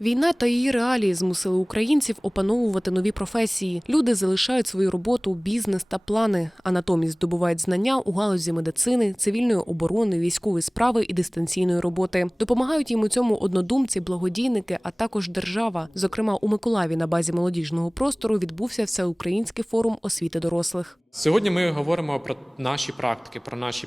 Війна та її реалії змусили українців опановувати нові професії. Люди залишають свою роботу, бізнес та плани, а натомість здобувають знання у галузі медицини, цивільної оборони, військової справи і дистанційної роботи. Допомагають їм у цьому однодумці, благодійники, а також держава. Зокрема, у Миколаєві на базі молодіжного простору відбувся всеукраїнський форум освіти дорослих. Сьогодні ми говоримо про наші практики, про наші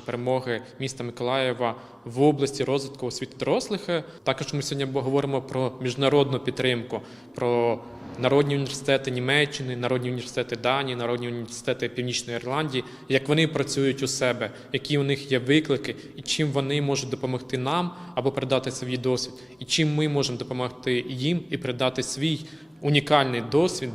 перемоги міста Миколаєва в області розвитку освіти дорослих. Також ми сьогодні говоримо про міжнародну підтримку, про народні університети Німеччини, народні університети Данії, народні університети Північної Ірландії, як вони працюють у себе, які у них є виклики, і чим вони можуть допомогти нам або передати свій досвід, і чим ми можемо допомогти їм і передати свій унікальний досвід,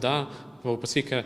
да, оскільки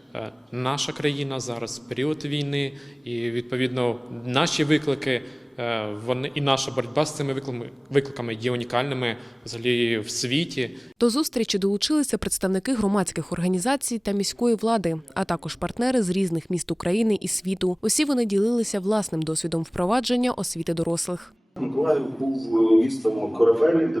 Наша країна зараз період війни, і відповідно наші виклики е, вони і наша боротьба з цими викликами, викликами є унікальними взагалі в світі. До зустрічі долучилися представники громадських організацій та міської влади, а також партнери з різних міст України і світу. Усі вони ділилися власним досвідом впровадження освіти дорослих. Миколаїв був містом корабелів, де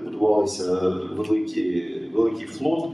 будувалися великий, великий флот,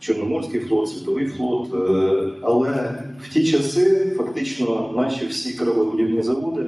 Чорноморський флот, Світовий флот. Е, Але в ті часи фактично наші всі кораблебудівні заводи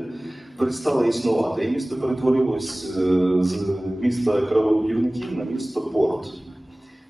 перестали існувати. І місто перетворилось е, з міста кораблебудівників на місто порт.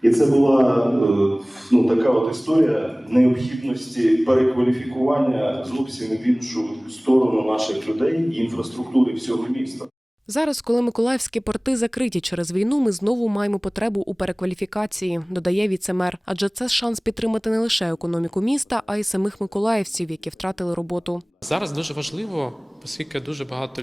І це була е, ну, така от історія необхідності перекваліфікування зовсім в іншу сторону наших людей і інфраструктури всього міста. Зараз, коли миколаївські порти закриті через війну, ми знову маємо потребу у перекваліфікації, додає віцемер. Адже це шанс підтримати не лише економіку міста, а й самих миколаївців, які втратили роботу. Зараз дуже важливо, оскільки дуже багато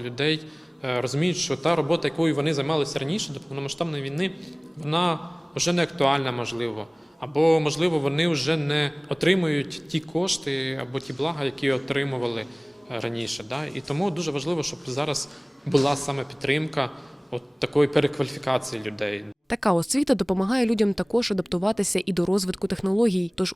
людей е, розуміють, що та робота, якою вони займалися раніше до повномасштабної війни, вона вже не актуальна, можливо. Або, можливо, вони вже не отримують ті кошти або ті блага, які отримували раніше. Да? І тому дуже важливо, щоб зараз була саме підтримка от такої перекваліфікації людей. Така освіта допомагає людям також адаптуватися і до розвитку технологій. Тож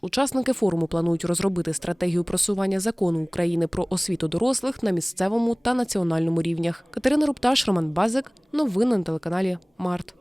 учасники форуму планують розробити стратегію просування закону України про освіту дорослих на місцевому та національному рівнях. Катерина Рупташ, Роман Базик. Новини на телеканалі Март.